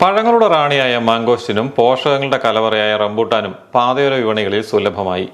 പഴങ്ങളുടെ റാണിയായ മാങ്കോസ്റ്റിനും പോഷകങ്ങളുടെ കലവറയായ റംബൂട്ടാനും പാതയോര വിപണികളിൽ സുലഭമായി.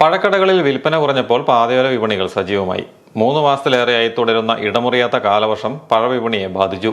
പഴക്കടകളിൽ വിൽപ്പന കുറഞ്ഞപ്പോൾ പാതയോര വിപണികൾ സജീവമായി. മൂന്ന് മാസത്തിലേറെയായി തുടരുന്ന ഇടമുറിയാത്ത കാലവർഷം പഴവിപണിയെ ബാധിച്ചു.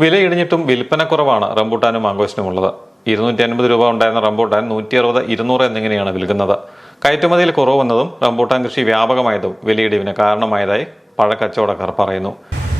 വില ഇടിഞ്ഞിട്ടും വിൽപ്പനക്കുറവാണ് റംബൂട്ടാനും മാങ്കോസ്റ്റിനും ഉള്ളത് ഇരുന്നൂറ്റി അൻപത് രൂപ ഉണ്ടായിരുന്ന റംബൂട്ടാൻ നൂറ്റി അറുപത് ഇരുന്നൂറ് എന്നിങ്ങനെയാണ് വിൽക്കുന്നത്. കയറ്റുമതിയിൽ കുറവ് വന്നതും റംബൂട്ടാൻ കൃഷി വ്യാപകമായതും വിലയിടിവിന് കാരണമായതായി പഴക്കച്ചവടക്കാർ പറയുന്നു.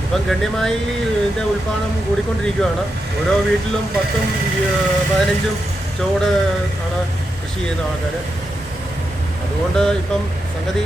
ഇപ്പം ഗണ്യമായി ഇതിന്റെ ഉൽപ്പാദനം കൂടിക്കൊണ്ടിരിക്കുകയാണ്. ഓരോ വീട്ടിലും പത്തും പതിനഞ്ചും ചോട് ആണ് കൃഷി ചെയ്യുന്ന ആൾക്കാർ അതുകൊണ്ട് ഇപ്പം സംഗതി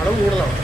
അളവ് കൂടുതലാണ്.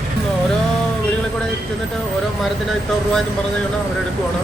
ഓരോ വീടുകളിൽ കൂടെ ചെന്നിട്ട് ഓരോ മരത്തിന് ഇത്ര രൂപ എന്നും പറഞ്ഞുകൊണ്ട് അവരെടുക്കുവാണ്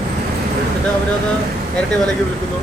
എടുത്തിട്ട് അവരത് ഇരട്ടി വിലയ്ക്ക് വിൽക്കുന്നു.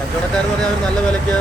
കച്ചവടക്കാരെന്ന് പറഞ്ഞാൽ അവർ നല്ല വിലയ്ക്ക്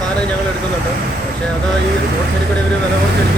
സാധനം ഞങ്ങൾ എടുക്കുന്നുണ്ട്. പക്ഷേ അത് ഈ റോഡ് സൈഡിൽ കൂടെ ഇവർ വില കുറച്ചെടുക്കുന്നതുകൊണ്ട്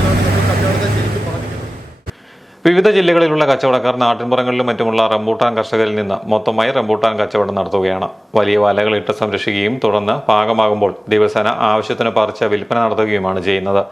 വിവിധ ജില്ലകളിലുള്ള കച്ചവടക്കാർ നാട്ടിൻപുറങ്ങളിലും മറ്റുമുള്ള റംബൂട്ടാൻ കർഷകരിൽ നിന്ന് മൊത്തമായി റംബൂട്ടാൻ കച്ചവടം നടത്തുകയാണ്. വലിയ വലകൾ ഇട്ട് സംരക്ഷിക്കുകയും തുടർന്ന് പാകമാകുമ്പോൾ ദിവസേന ആവശ്യത്തിന് പറിച്ച വിൽപ്പന നടത്തുകയുമാണ് ചെയ്യുന്നത്.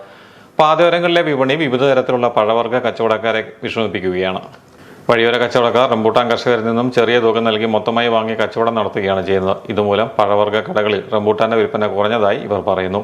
പാതയോരങ്ങളിലെ വിപണി വിവിധ തരത്തിലുള്ള പഴവർഗ കച്ചവടക്കാരെ വിഷമിപ്പിക്കുകയാണ്. വഴിയോര കച്ചവടക്കാർ റംബൂട്ടാൻ കർഷകരിൽ നിന്നും ചെറിയ തുക നൽകി മൊത്തമായി വാങ്ങി കച്ചവടം നടത്തുകയാണ് ചെയ്യുന്നത്. ഇതുമൂലം പഴവർഗ കടകളിൽ റംബൂട്ടാന്റെ വിൽപ്പന കുറഞ്ഞതായി ഇവർ പറയുന്നു.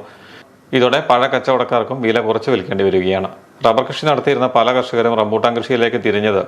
ഇതോടെ പഴ കച്ചവടക്കാർക്കും വില കുറച്ച് വിൽക്കേണ്ടി വരികയാണ്. റബ്ബർ കൃഷി നടത്തിയിരുന്ന പല കർഷകരും റംബൂട്ടാൻ കൃഷിയിലേക്ക് തിരിഞ്ഞത്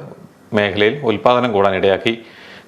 മേഖലയിൽ ഉൽപാദനം കൂടാൻ ഇടയാക്കി.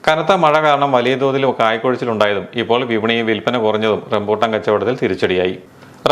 കനത്ത മഴ കാരണം വലിയ തോതിൽ കായ്ക്കൊഴിച്ചിലുണ്ടായതും ഇപ്പോൾ വിപണിയിൽ വിൽപ്പന കുറഞ്ഞതും റംബൂട്ടാൻ കച്ചവടത്തിൽ തിരിച്ചടിയായി.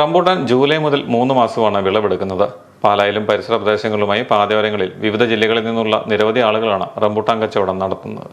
റംബൂട്ടാൻ ജൂലൈ മുതൽ മൂന്ന് മാസമാണ് വിളവെടുക്കുന്നത്. പാലായിലും പരിസര പ്രദേശങ്ങളുമായി പാതയോരങ്ങളിൽ വിവിധ ജില്ലകളിൽ നിന്നുള്ള നിരവധി ആളുകളാണ് റംബൂട്ടാൻ കച്ചവടം നടത്തുന്നത്.